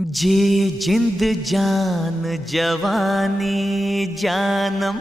जी जिंद जान जवानी जानम।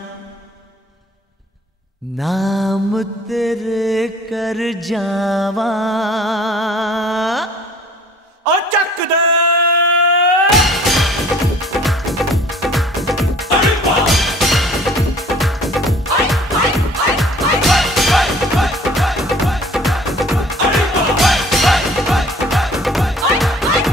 नाम तेरे कर जावा।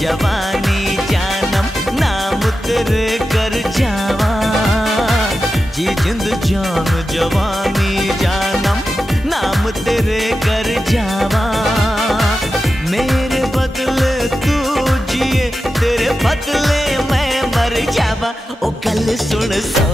जवानी जानम नाम उतर कर जावा। जी जिंद जान जवानी जानम नाम तेरे कर जावा। मेरे बदले तू जिए, तेरे बदले मैं मर जावा। ओ गल सुन सोनिए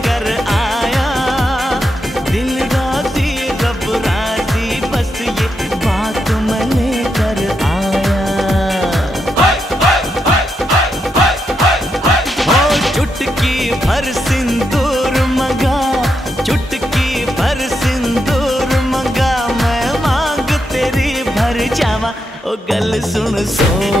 ओ गल सुन सोनिए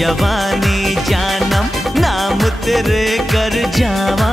जवानी जानम, नाम तेरे कर जावा।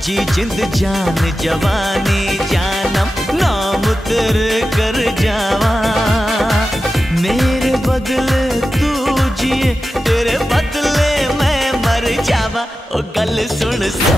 जी जिंद जान, जवानी जानम, नाम तेरे कर जावा। मेरे बदले तू जिए, तेरे बदले मैं मर जावा। ओ गल सुन सो